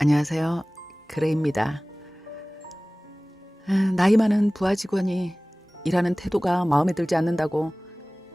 안녕하세요. 그레입니다. 아, 나이 많은 부하 직원이 일하는 태도가 마음에 들지 않는다고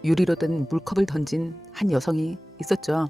유리로 된 물컵을 던진 한 여성이 있었죠.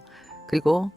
그리고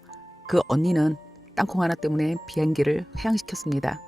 그 언니는 땅콩 하나 때문에 비행기를 회항시켰습니다.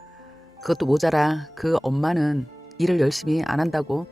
그것도 모자라 그 엄마는 일을 열심히 안 한다고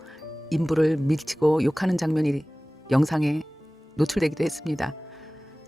인부를 밀치고 욕하는 장면이 영상에 노출되기도 했습니다.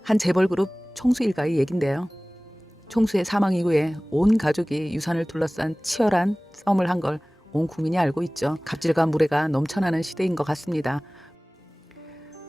한 재벌 그룹 총수 일가의 얘긴데요. 총수의 사망 이후에 온 가족이 유산을 둘러싼 치열한 싸움을 한 걸 온 국민이 알고 있죠. 갑질과 무례가 넘쳐나는 시대인 것 같습니다.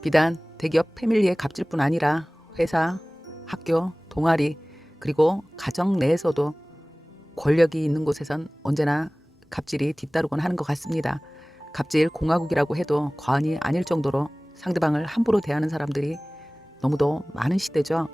비단 대기업 패밀리의 갑질뿐 아니라 회사, 학교, 동아리 그리고 가정 내에서도 권력이 있는 곳에선 언제나 갑질이 뒤따르곤 하는 것 같습니다. 갑질 공화국이라고 해도 과언이 아닐 정도로 상대방을 함부로 대하는 사람들이 너무도 많은 시대죠.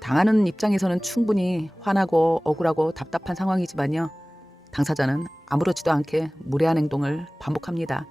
당하는 입장에서는 충분히 화나고 억울하고 답답한 상황이지만요. 당사자는 아무렇지도 않게 무례한 행동을 반복합니다.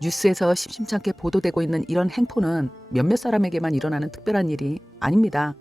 뉴스에서 심심찮게 보도되고 있는 이런 행포는 몇몇 사람에게만 일어나는 특별한 일이 아닙니다.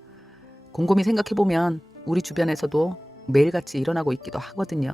곰곰이 생각해보면 우리 주변에서도 매일같이 일어나고 있기도 하거든요.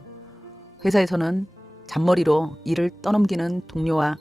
회사에서는 잔머리로 일을 떠넘기는 동료와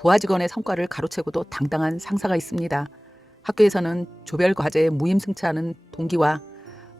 부하 직원의 성과를 가로채고도 당당한 상사가 있습니다. 학교에서는 조별 과제에 무임승차하는 동기와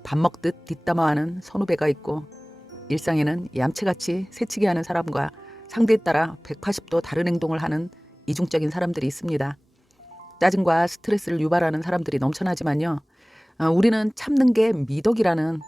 밥 먹듯 뒷담화하는 선후배가 있고 일상에는 얌체같이 새치기 하는 사람과 상대에 따라 180도 다른 행동을 하는 이중적인 사람들이 있습니다. 짜증과 스트레스를 유발하는 사람들이 넘쳐나지만요. 어, 우리는 참는 게 미덕이라는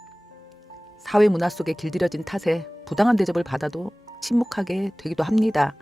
사회 문화 속에 길들여진 탓에 부당한 대접을 받아도 침묵하게 되기도 합니다.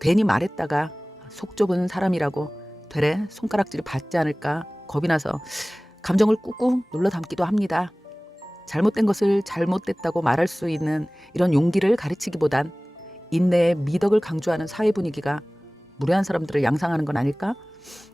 괜히 말했다가 속 좁은 사람이라고 되레 손가락질 받지 않을까 겁이 나서 감정을 꾹꾹 눌러 담기도 합니다. 잘못된 것을 잘못됐다고 말할 수 있는 이런 용기를 가르치기보단 인내의 미덕을 강조하는 사회 분위기가 무례한 사람들을 양상하는 건 아닐까?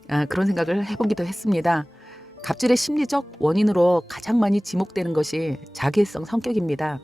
아, 그런 생각을 해보기도 했습니다. 갑질의 심리적 원인으로 가장 많이 지목되는 것이 자기애성 성격입니다.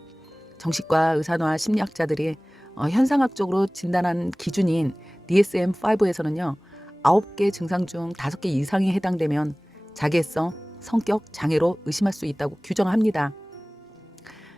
정신과 의사노화 심리학자들이 어, 현상학적으로 진단한 기준인 DSM-5에서는요. 9개 증상 중 5개 이상이 해당되면 자기애성 성격 장애로 의심할 수 있다고 규정합니다.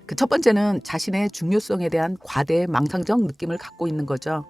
그 첫 번째는 자신의 중요성에 대한 과대 망상적 느낌을 갖고 있는 거죠.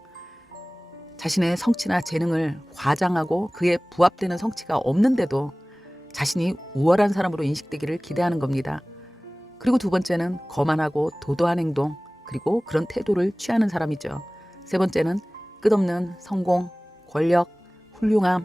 자신의 성취나 재능을 과장하고 그에 부합되는 성취가 없는데도 자신이 우월한 사람으로 인식되기를 기대하는 겁니다. 그리고 두 번째는 거만하고 도도한 행동, 그리고 그런 태도를 취하는 사람이죠. 세 번째는 끝없는 성공, 권력, 훌륭함,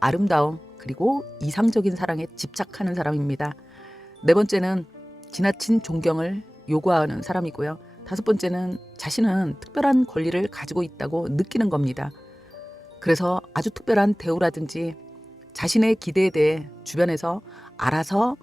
아름다움, 그리고 이상적인 사랑에 집착하는 사람입니다. 네 번째는 지나친 존경을 요구하는 사람이고요. 다섯 번째는 자신은 특별한 권리를 가지고 있다고 느끼는 겁니다. 그래서 아주 특별한 대우라든지 자신의 기대에 대해 주변에서 알아서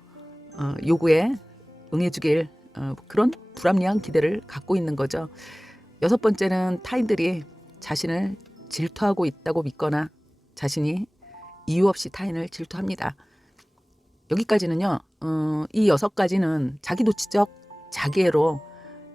어, 요구에 응해주길 어, 그런 불합리한 기대를 갖고 있는 거죠. 여섯 번째는 타인들이 자신을 질투하고 있다고 믿거나 자신이 이유 없이 타인을 질투합니다. 여기까지는요. 어, 이 여섯 가지는 자기 도치적 자기애로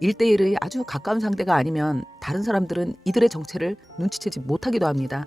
일대일의 아주 가까운 상대가 아니면 다른 사람들은 이들의 정체를 눈치채지 못하기도 합니다.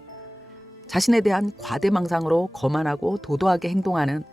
자신에 대한 과대망상으로 거만하고 도도하게 행동하는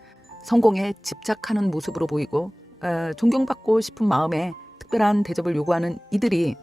성공에 집착하는 모습으로 보이고 어, 존경받고 싶은 마음에 특별한 대접을 요구하는 이들이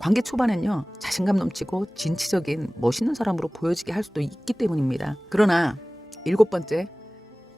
관계 초반엔요 자신감 넘치고 진취적인 멋있는 사람으로 보여지게 할 수도 있기 때문입니다. 그러나 일곱 번째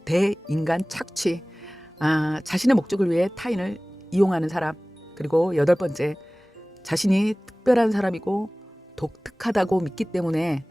대인간 착취 아, 자신의 목적을 위해 타인을 이용하는 사람 그리고 여덟 번째 자신이 특별한 사람이고 독특하다고 믿기 때문에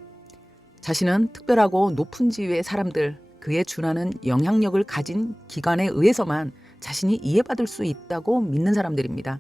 자신은 특별하고 높은 지위의 사람들 그에 준하는 영향력을 가진 기관에 의해서만 자신이 이해받을 수 있다고 믿는 사람들입니다.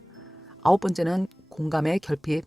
아홉 번째는 공감의 결핍.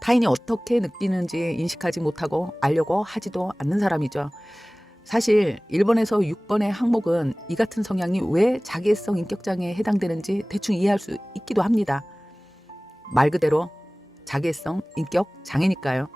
타인이 어떻게 느끼는지 인식하지 못하고 알려고 하지도 않는 사람이죠. 사실 1번에서 6번의 항목은 이 같은 성향이 왜 자기애성 인격장애에 해당되는지 대충 이해할 수 있기도 합니다. 말 그대로 자기애성 인격 장애니까요.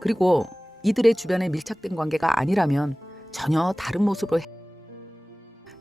그리고 이들의 주변에 밀착된 관계가 아니라면 전혀 다른 모습으로 해-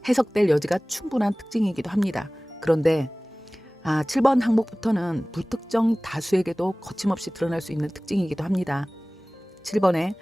해석될 여지가 충분한 특징이기도 합니다. 그런데 아, 7번 항목부터는 불특정 다수에게도 거침없이 드러날 수 있는 특징이기도 합니다. 7번에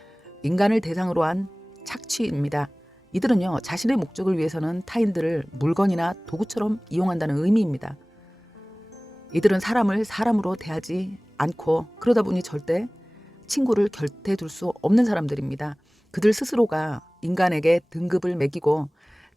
인간을 대상으로 한 착취입니다. 이들은요 자신의 목적을 위해서는 타인들을 물건이나 도구처럼 이용한다는 의미입니다. 이들은 사람을 사람으로 대하지 않고 그러다 보니 절대 친구를 곁에 둘 수 없는 사람들입니다. 그들 스스로가 인간에게 등급을 매기고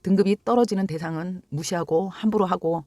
등급이 떨어지는 대상은 무시하고 함부로 하고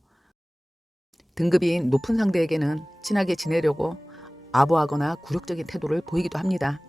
등급이 높은 상대에게는 친하게 지내려고 아부하거나 굴욕적인 태도를 보이기도 합니다.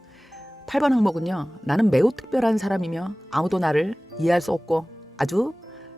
8번 항목은요. 나는 매우 특별한 사람이며 아무도 나를 이해할 수 없고 아주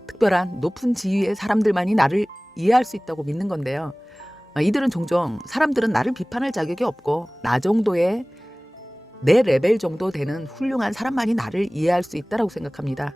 특별한 높은 지위의 사람들만이 나를 이해할 수 있다고 믿는 건데요. 아, 이들은 종종 사람들은 나를 비판할 자격이 없고 나 정도의 내 레벨 정도 되는 훌륭한 사람만이 나를 이해할 수 있다라고 생각합니다.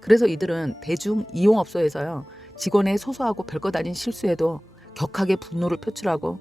그래서 이들은 대중 이용업소에서요. 직원의 소소하고 별것 아닌 실수에도 격하게 분노를 표출하고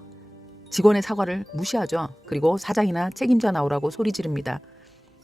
직원의 사과를 무시하죠. 그리고 사장이나 책임자 나오라고 소리 지릅니다.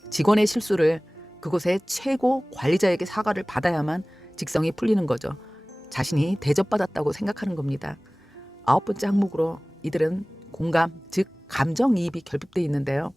직원의 실수를 그곳의 최고 관리자에게 사과를 받아야만 직성이 풀리는 거죠. 자신이 대접받았다고 생각하는 겁니다. 아홉 번째 항목으로 이들은 공감, 즉 감정이입이 결핍돼 있는데요.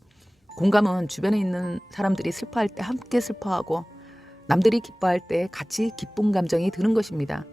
공감은 주변에 있는 사람들이 슬퍼할 때 함께 슬퍼하고 남들이 기뻐할 때 같이 기쁜 감정이 드는 것입니다.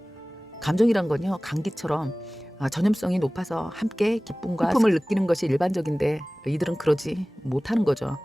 감정이란 건요 감기처럼 아, 전염성이 높아서 함께 기쁨과 슬픔을 느끼는 것이 일반적인데 이들은 그러지 못하는 거죠.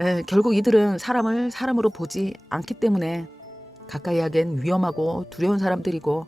에, 결국 이들은 사람을 사람으로 보지 않기 때문에 가까이 하기엔 위험하고 두려운 사람들이고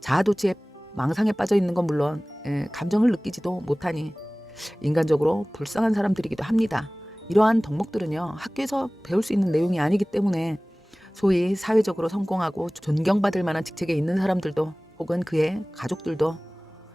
자아도취에 망상에 빠져 있는 건 물론 에, 감정을 느끼지도 못하니 인간적으로 불쌍한 사람들이기도 합니다. 이러한 덕목들은요 학교에서 배울 수 있는 내용이 아니기 때문에 소위 사회적으로 성공하고 존경받을 만한 직책에 있는 사람들도 혹은 그의 가족들도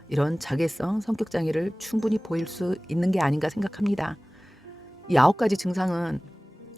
이런 자괴성 성격 장애를 충분히 보일 수 있는 게 아닌가 생각합니다. 이 아홉 가지 증상은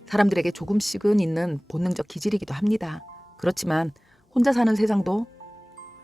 사람들에게 조금씩은 있는 본능적 기질이기도 합니다. 그렇지만 혼자 사는 세상도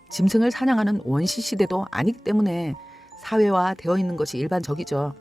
짐승을 사냥하는 원시 시대도 아니기 때문에 사회화 되어 있는 것이 일반적이죠.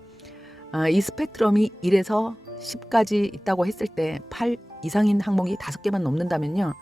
아, 이 스펙트럼이 1에서 10까지 있다고 했을 때 8 이상인 항목이 5개만 넘는다면요.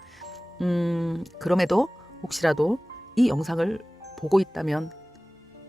음, 그럼에도 혹시라도 이 영상을 보고 있다면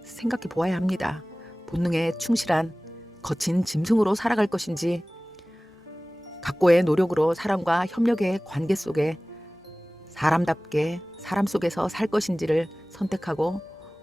생각해 보아야 합니다. 본능에 충실한 거친 짐승으로 살아갈 것인지 각고의 노력으로 사람과 협력의 관계 속에 사람답게 사람 속에서 살 것인지를 선택하고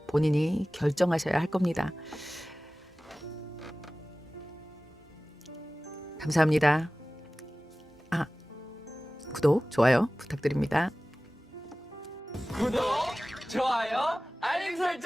본인이 결정하셔야 할 겁니다. 감사합니다. 아, 구독, 좋아요 부탁드립니다. 구독, 좋아요, 알림 설정.